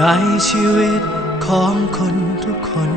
ในชีวิตของคนทุกคน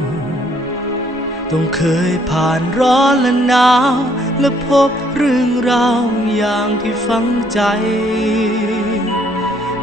ต้องเคยผ่านร้อนและหนาว และพบเรื่องราวอย่างที่ฝังใจ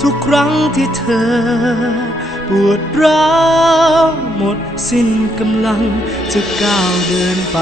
ทุกครั้งที่เธอ ปวดร้าวหมดสิ้นกำลังจะก้าวเดินไป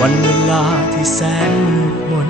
วันเวลาที่แสนมืดมน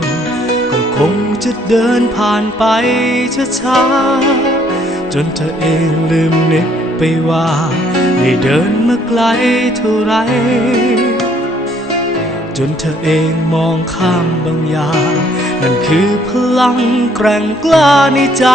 ก็คงจะเดินผ่านไปช้าๆ จนเธอเองลืมนึกไปว่า ได้เดินมาไกลเท่าไร จนเธอเองมองข้ามบางอย่าง นั่นคือพลังแกร่งกล้าในใจ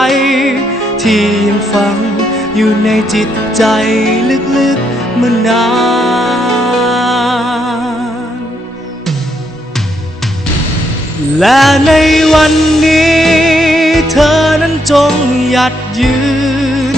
ที่ยังฝังอยู่ในจิตใจลึกๆมานานและในวันนี้ เธอนั้นจงหยัดยืน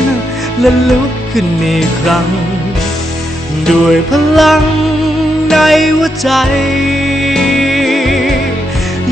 และลุกขึ้นอีกครั้ง ด้วยพลังในหัวใจ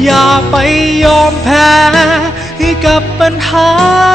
อย่าไปยอมแพ้ให้กับปัญหา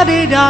ใด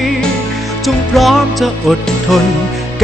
ๆ จงพร้อมจะอดทน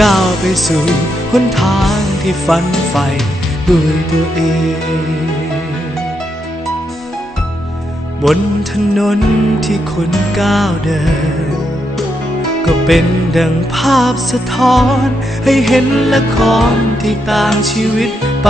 ก้าวไปสู่หนทางที่ฝันใฝ่ด้วยตัวเอง บนถนนที่คนก้าวเดิน ก็เป็นดังภาพสะท้อน ให้เห็นละครที่ต่างชีวิตไป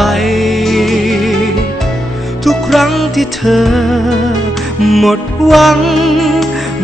ทุกครั้งที่เธอ หมดหวัง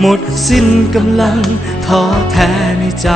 หมดสิ้นกำลังท้อแท้ในใจ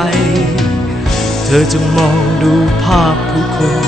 เธอจะมองดูภาพผู้คน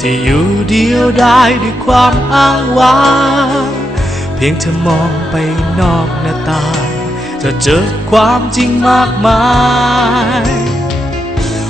ที่อยู่เดียวได้ด้วยความอ้างว้าง พียงเธอมองไปนอกหน้าต่างจะเจอความจริงมากมาย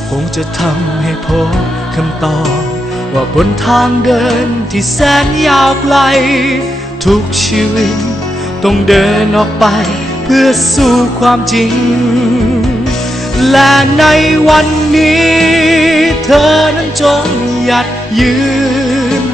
คงจะทำให้พบคำตอบว่าบนทางเดินที่แสนยาวไกล ทุกชีวิตต้องเดินออกไปเพื่อสู่ความจริง และในวันนี้ เธอนั้นจงหยัดยืน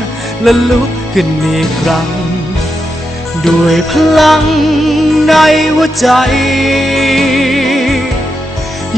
และลุกขึ้นอีกครั้ง ด้วยพลังในหัวใจ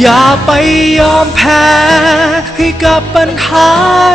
อย่าไปยอมแพ้ให้กับปัญหา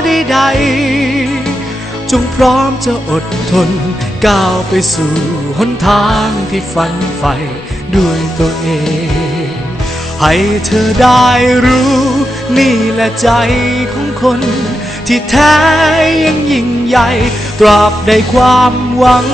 ใดๆ จงพร้อมจะอดทน ก้าวไปสู่หนทางที่ฝันใฝ่ด้วยตัวเอง ให้เธอได้รู้ นี่แหละใจของคน ที่แท้ยังยิ่งใหญ่ ตราบใดความหวัง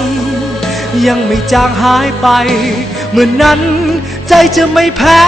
ยังไม่จางหายไป เมื่อนนั้นใจจะไม่แพ้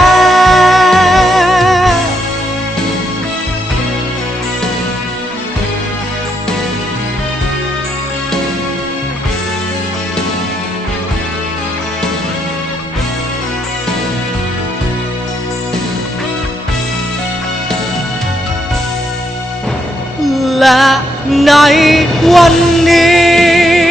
และในวันนี้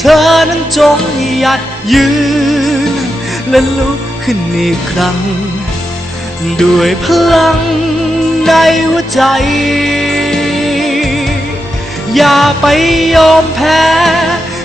เธอนั้นจง หยัดยืน และลุกขึ้นอีกครั้ง ด้วยพลังในหัวใจ อย่าไปยอมแพ้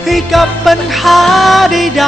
ให้กับปัญหาใด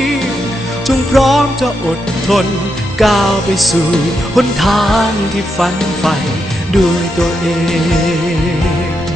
ๆ จงพร้อมจะอดทน ก้าวไปสู่หนทางที่ฝันใฝ่ด้วยตัวเอง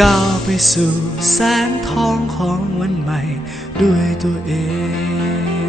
ก้าวไปสู่แสงทองของวันใหม่ด้วยตัวเอง